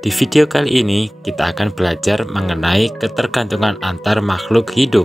Di video kali ini, kita akan belajar mengenai ketergantungan antar makhluk hidup.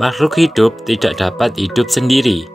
Makhluk hidup tidak dapat hidup sendiri.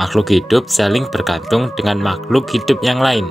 Makhluk hidup saling bergantung dengan makhluk hidup yang lain.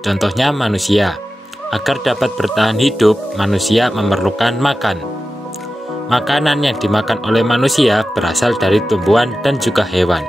Contohnya manusia. Agar dapat bertahan hidup, manusia memerlukan makan. Makanan yang dimakan oleh manusia berasal dari tumbuhan dan juga hewan.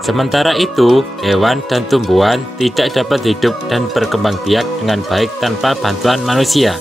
Sementara itu, hewan dan tumbuhan tidak dapat hidup dan berkembang biak dengan baik tanpa bantuan manusia.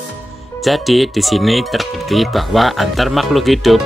Jadi, di sini terbukti bahwa antar makhluk hidup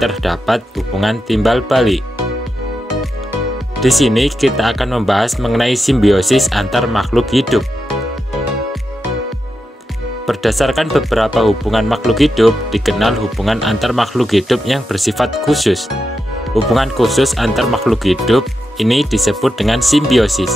terdapat hubungan timbal balik. Di sini kita akan membahas mengenai simbiosis antar makhluk hidup. Berdasarkan beberapa hubungan makhluk hidup, dikenal hubungan antar makhluk hidup yang bersifat khusus. Hubungan khusus antar makhluk hidup ini disebut dengan simbiosis.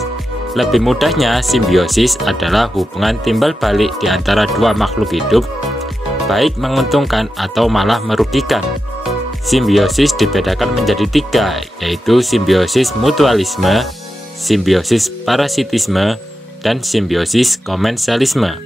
Lebih mudahnya, simbiosis adalah hubungan timbal balik di antara dua makhluk hidup, baik menguntungkan atau malah merugikan. Simbiosis dibedakan menjadi tiga, yaitu simbiosis mutualisme, simbiosis parasitisme, dan simbiosis komensalisme.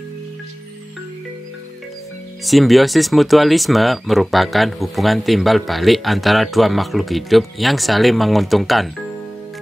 Simbiosis mutualisme merupakan hubungan timbal balik antara dua makhluk hidup yang saling menguntungkan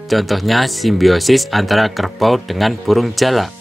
Contohnya simbiosis antara kerbau dengan burung jalak.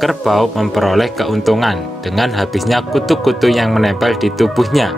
Kerbau memperoleh keuntungan dengan habisnya kutu-kutu yang menempel di tubuhnya.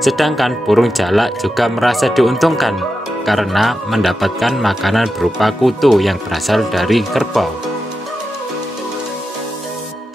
Sedangkan burung jalak juga merasa diuntungkan karena mendapatkan makanan berupa kutu yang berasal dari kerbau.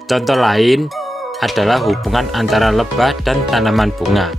Contoh lain adalah hubungan antara lebah dan tanaman bunga.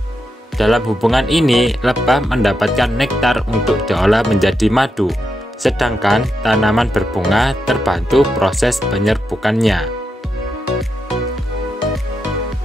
Dalam hubungan ini, lebah mendapatkan nektar untuk diolah menjadi madu, sedangkan tanaman berbunga terbantu proses penyerbukannya.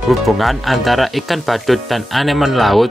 Hubungan antara ikan badut dan anemon laut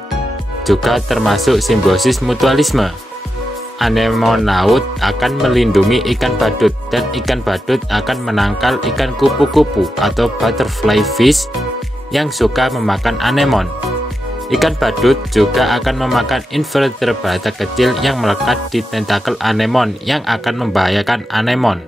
juga termasuk simbiosis mutualisme. Anemon laut akan melindungi ikan badut dan ikan badut akan menangkal ikan kupu-kupu atau butterfly fish yang suka memakan anemon. Ikan badut juga akan memakan invertebrata kecil yang melekat di tentakel anemon yang akan membahayakan anemon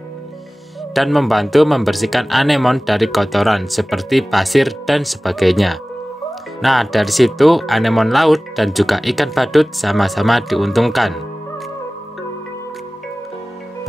dan membantu membersihkan anemon dari kotoran seperti pasir dan sebagainya. Nah, dari situ anemon laut dan juga ikan badut sama-sama diuntungkan.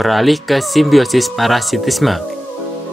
Beralih ke simbiosis parasitisme.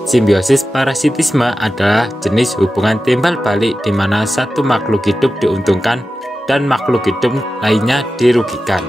Simbiosis parasitisme adalah jenis hubungan timbal balik di mana satu makhluk hidup diuntungkan dan makhluk hidup lainnya dirugikan.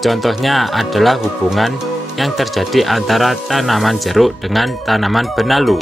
Contohnya adalah hubungan yang terjadi antara tanaman jeruk dengan tanaman benalu.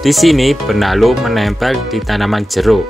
Di sini benalu menempel di tanaman jeruk.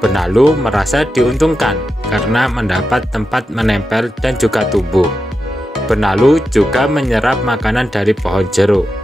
Benalu merasa diuntungkan karena mendapat tempat menempel dan juga tumbuh. Benalu juga menyerap makanan dari pohon jeruk.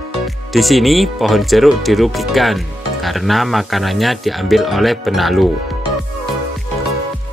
Di sini pohon jeruk dirugikan karena makanannya diambil oleh benalu.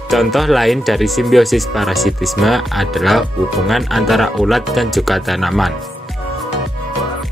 Contoh lain dari simbiosis parasitisme adalah hubungan antara ulat dan juga tanaman.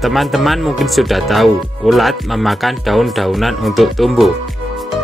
Teman-teman mungkin sudah tahu, ulat memakan daun-daunan untuk tumbuh.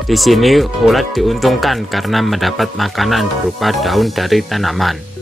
Di sini ulat diuntungkan karena mendapat makanan berupa daun dari tanaman.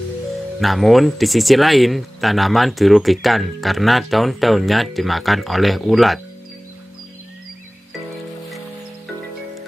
Namun, di sisi lain, tanaman dirugikan karena daun-daunnya dimakan oleh ulat.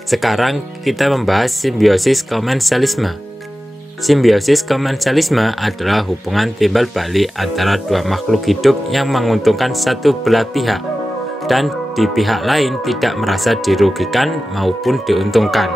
Sekarang kita membahas simbiosis komensalisme. Simbiosis komensalisme adalah hubungan timbal balik antara dua makhluk hidup yang menguntungkan satu belah pihak dan di pihak lain tidak merasa dirugikan maupun diuntungkan.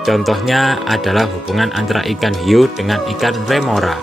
Contohnya adalah hubungan antara ikan hiu dengan ikan remora.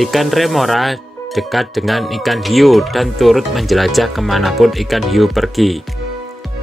Ikan remora dekat dengan ikan hiu dan turut menjelajah ke mana pun ikan hiu pergi.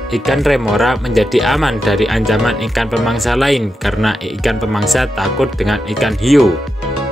Ikan remora menjadi aman dari ancaman ikan pemangsa lain karena ikan pemangsa takut dengan ikan hiu.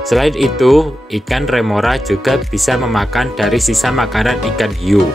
Selain itu, ikan remora juga bisa memakan dari sisa makanan ikan hiu.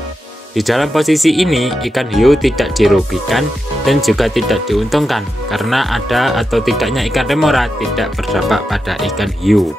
Di dalam posisi ini, ikan hiu tidak dirugikan dan juga tidak diuntungkan karena ada atau tidaknya ikan remora tidak berdampak pada ikan hiu.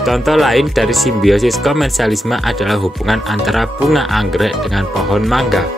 Contoh lain dari simbiosis komensalisme adalah hubungan antara bunga anggrek dengan pohon mangga.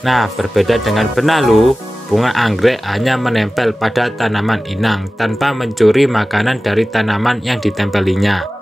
Nah, berbeda dengan benalu, bunga anggrek hanya menempel pada tanaman inang tanpa mencuri makanan dari tanaman yang ditempelinya.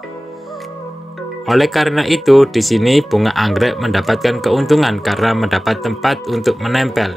Oleh karena itu, di sini bunga anggrek mendapatkan keuntungan karena mendapat tempat untuk menempel.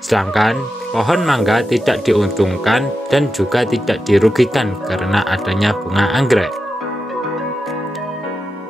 Sedangkan pohon mangga tidak diuntungkan dan juga tidak dirugikan karena adanya bunga anggrek.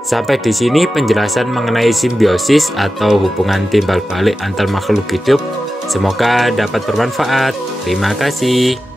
Sampai di sini penjelasan mengenai simbiosis atau hubungan timbal balik antar makhluk hidup. Semoga dapat bermanfaat. Terima kasih.